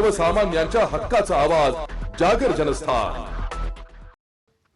सर्वसामान्यांच्या हक्काचा आवाज जागर जनस्थान.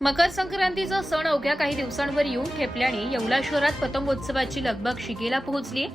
मकर संक्रांतीचा सण अवघ्या काही दिवसांवर येऊन ठेपल्याने येवला शहरात पतंगोत्सवाची लगबग शिगेला पोहोचली.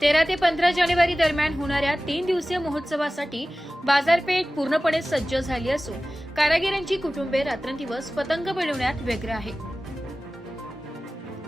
तेरा ते पंधरा जानेवारी दरम्यान होणाऱ्या तीन दिवसीय महोत्सवासाठी बाजारपेठ पूर्णपणे सज्ज झाली असून कारागिरांची कुटुंबे रात्रंदिवस पतंग बनवण्यात व्यग्र आहे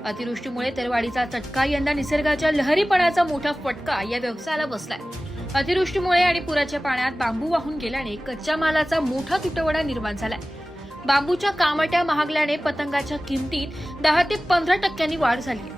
अतिवृष्टीमुळे तरवाडीचा चटका यंदा निसर्गाच्या लहरीपणाचा मोठा फटका या व्यवसायाला बसलाय. अतिवृष्टीमुळे आणि पुराच्या पाण्यात बांबू वाहून गेल्याने कच्च्या मालाचा मोठा तुटवडा निर्माण झालाय. बांबूच्या कामट्या महागल्याने पतंगाच्या किमतीत दहा ते पंधरा टक्क्यांनी वाढ झाली.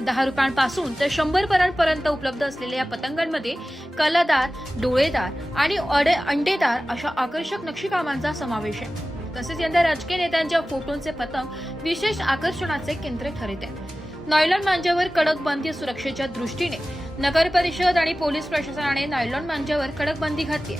दहा रुपयांपासून तर शंभर पर्यंत उपलब्ध असलेल्या या पतंगांमध्ये कलादार डोळेदार आणि अडे अंडेदार अशा आकर्षक नक्षीकामांचा समावेश आहे. तसेच यंदा राजकीय नेत्यांच्या फोटोंचे पतंग विशेष आकर्षणाचे केंद्र ठरत आहे नॉयलॉन मांजावर कडक बंदी सुरक्षेच्या दृष्टीने नगर परिषद आणि पोलीस प्रशासनाने नायलॉन मांजावर कडक बंदी घातली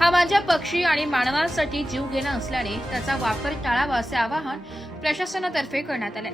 हा मांजा पक्षी आणि मानवांसाठी जीव घेणं असल्याने त्याचा वापर टाळावा असे आवाहन प्रशासनातर्फे करण्यात आले.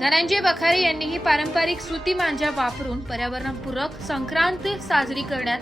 धनंजय बखारे यांनीही पारंपरिक सुती मांजा वापरून पर्यावरणपूरक संक्रांत साजरी करण्यात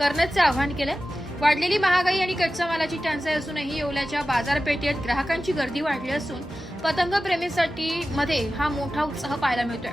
करण्याचे आवाहन केले. वाढलेली महागाई आणि कच्च्या मालाची टंचाई असूनही येवल्याच्या बाजारपेठेत ग्राहकांची गर्दी वाढली असून पतंग प्रेमीसाठी मध्ये हा मोठा उत्साह पाहायला मिळतोय.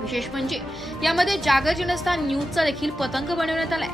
विशेष म्हणजे. यामध्ये जागर जनस्थान न्यूजचा देखील पतंग बनवण्यात आलाय.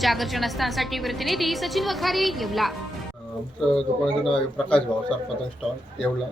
जागर जनस्थानसाठी प्रतिनिधी सचिन वखारे येवला. आमचं दुकानाचं नाव प्रकाश भावसार पतंग स्टॉल येवला.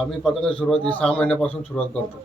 आम्ही पतंगाची सुरुवात ही सहा महिन्यापासून सुरुवात करतो.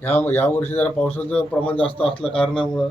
ह्या यावर्षी जरा पावसाचं प्रमाण जास्त असल्या कारणामुळं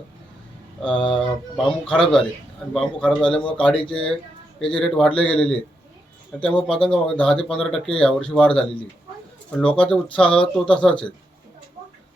बांबू खराब झाले. आणि बांबू खराब झाल्यामुळं काडीचे याचे रेट वाढले गेलेले आहेत. आणि त्यामुळे पतंग दहा ते पंधरा टक्के यावर्षी वाढ झालेली आहे. पण लोकांचा उत्साह तो तसाच आहे.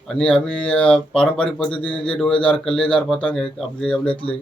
आणि आम्ही पारंपरिक पद्धतीने जे डोळेदार कल्लेदार पतंग आहेत आपले येवल्यातले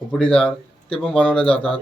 उपडीदार ते पण बनवले जातात.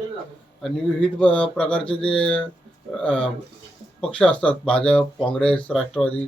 आणि विविध प्रकारचे जे पक्ष असतात भाजप काँग्रेस राष्ट्रवादी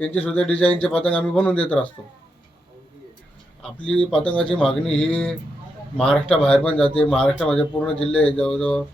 यांचे सुद्धा डिझाईनचे पतंग आम्ही बनवून देत असतो. आपली पतंगाची मागणी ही महाराष्ट्राबाहेर पण जाते. महाराष्ट्रामध्ये पूर्ण जिल्हे जवळजवळ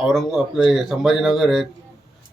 औरंग आपले संभाजीनगर आहेत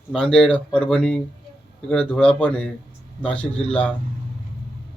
नांदेड परभणी इकडे धुळा पण आहे. नाशिक जिल्हा.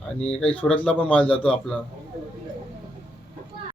आणि काही सुरतला पण माल जातो आपला.